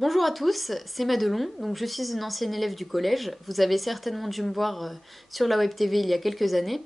Bonjour à tous, c'est Madelon, donc je suis une ancienne élève du collège. Vous avez certainement dû me voir euh, sur la Web TV il y a quelques années.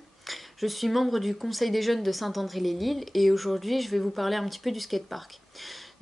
Je suis membre du Conseil des jeunes de Saint-André-les-Lilles et aujourd'hui je vais vous parler un petit peu du skatepark.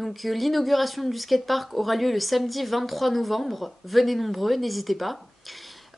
Donc euh, l'inauguration du skatepark aura lieu le samedi 23 novembre. Venez nombreux, n'hésitez pas.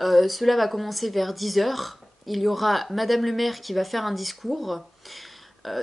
Euh, cela va commencer vers 10h. Il y aura Madame le maire qui va faire un discours.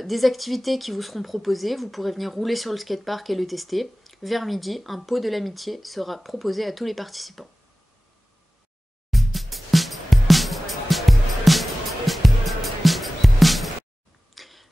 Des activités qui vous seront proposées. Vous pourrez venir rouler sur le skatepark et le tester. Vers midi, un pot de l'amitié sera proposé à tous les participants.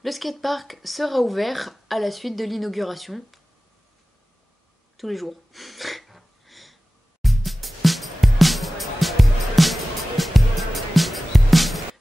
Le skatepark sera ouvert à la suite de l'inauguration. Tous les jours.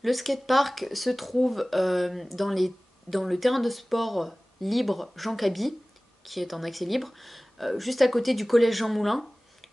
Le skatepark se trouve euh, dans dans le terrain de sport libre Jean Cabi, qui est en accès libre, euh, juste à côté du collège Jean Moulin,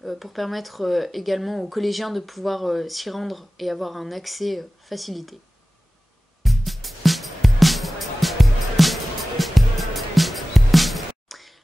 euh, pour permettre euh, également aux collégiens de pouvoir s'y rendre et avoir un accès facilité.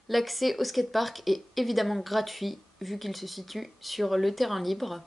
L'accès au skatepark est évidemment gratuit vu qu'il se situe sur le terrain libre.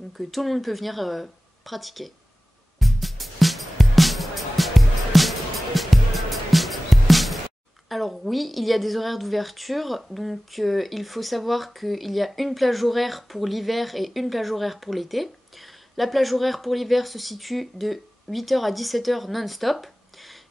Donc tout le monde peut venir pratiquer. Alors oui, il y a des horaires d'ouverture, donc euh, il faut savoir qu'il y a une plage horaire pour l'hiver et une plage horaire pour l'été. La plage horaire pour l'hiver se situe de 8h à 17h non-stop.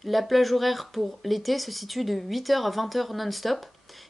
La plage horaire pour l'été se situe de 8h à 20h non-stop.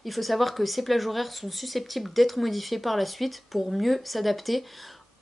Il faut savoir que ces plages horaires sont susceptibles d'être modifiées par la suite pour mieux s'adapter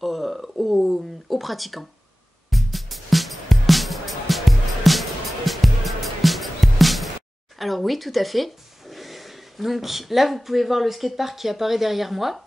euh, aux pratiquants. Alors oui, tout à fait. Donc là, vous pouvez voir le skatepark qui apparaît derrière moi.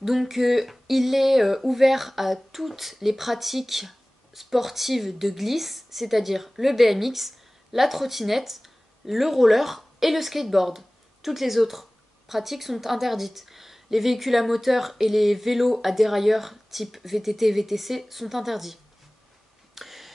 Donc euh, il est euh, ouvert à toutes les pratiques sportives de glisse, c'est-à-dire le BMX, la trottinette, le roller et le skateboard. Toutes les autres pratiques sont interdites. Les véhicules à moteur et les vélos à dérailleur type VTT et VTC sont interdits.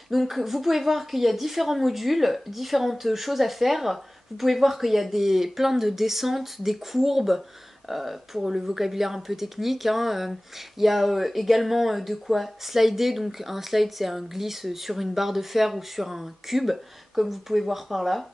Donc vous pouvez voir qu'il y a différents modules, différentes choses à faire. Vous pouvez voir qu'il y a des, plein de descentes, des courbes, euh, pour le vocabulaire un peu technique. Hein, euh, il y a euh, également de quoi slider, donc un slide c'est un glisse sur une barre de fer ou sur un cube, comme vous pouvez voir par là.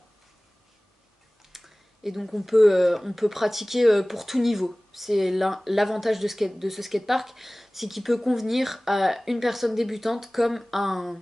Et donc on peut, on peut pratiquer pour tout niveau. C'est l'avantage de, de ce skatepark, c'est qu'il peut convenir à une personne débutante comme à un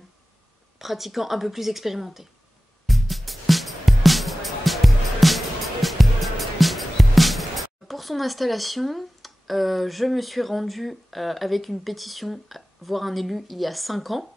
pratiquant un peu plus expérimenté. Son installation, euh, je me suis rendue euh, avec une pétition, voire un élu, il y a 5 ans.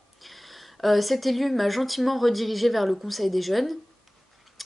Euh, cet élu m'a gentiment redirigé vers le Conseil des jeunes.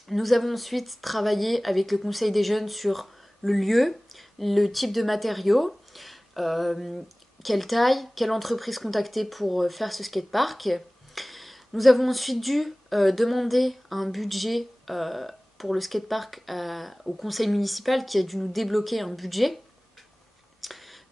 Nous avons ensuite travaillé avec le Conseil des jeunes sur le lieu, le type de matériaux, quelle taille, quelle entreprise contacter pour faire ce skatepark. Nous avons ensuite dû demander un budget pour le skatepark euh, au conseil municipal qui a dû nous débloquer un budget.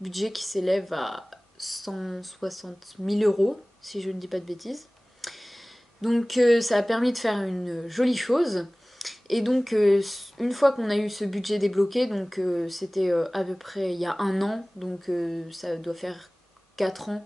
Budget qui s'élève à 160 000 euros, si je ne dis pas de bêtises. Donc euh, ça a permis de faire une jolie chose. Et donc euh, une fois qu'on a eu ce budget débloqué, donc c'était à peu près il y a un an, donc ça doit faire 4 ans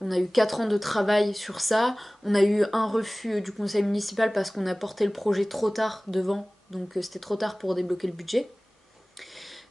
on a eu 4 ans de travail sur ça. On a eu un refus du conseil municipal parce qu'on a porté le projet trop tard devant. Donc euh, c'était trop tard pour débloquer le budget.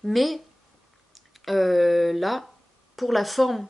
Mais euh, là, pour la forme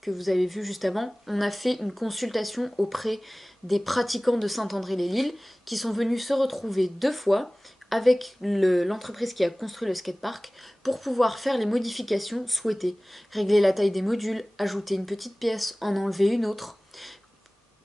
que vous avez vue juste avant, on a fait une consultation auprès des pratiquants de Saint-André-les-Lilles qui sont venus se retrouver deux fois avec l'entreprise qui a construit le skatepark pour pouvoir faire les modifications souhaitées. Régler la taille des modules, ajouter une petite pièce, en enlever une autre,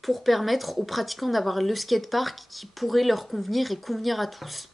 pour permettre aux pratiquants d'avoir le skatepark qui pourrait leur convenir et convenir à tous.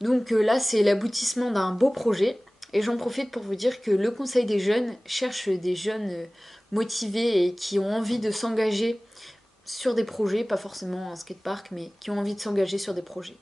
Donc euh, là, c'est l'aboutissement d'un beau projet. Et j'en profite pour vous dire que le Conseil des jeunes cherche des jeunes euh, motivés et qui ont envie de s'engager sur des projets, pas forcément un skatepark, mais qui ont envie de s'engager sur des projets.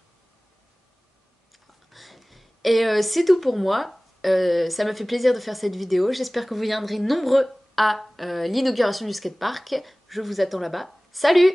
Et euh, c'est tout pour moi. Euh, ça m'a fait plaisir de faire cette vidéo. J'espère que vous viendrez nombreux à euh, l'inauguration du skatepark. Je vous attends là-bas. Salut